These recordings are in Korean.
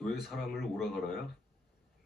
왜 사람을 오라가라야?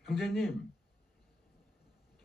형제님,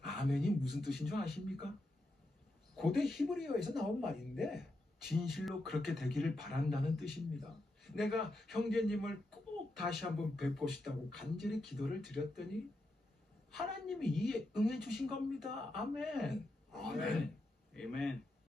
아멘이 무슨 뜻인 줄 아십니까? 고대 히브리어에서 나온 말인데 진실로 그렇게 되기를 바란다는 뜻입니다. 내가 형제님을 꼭 다시 한번 뵙고 싶다고 간절히 기도를 드렸더니 하나님이 이에 응해 주신 겁니다. 아멘.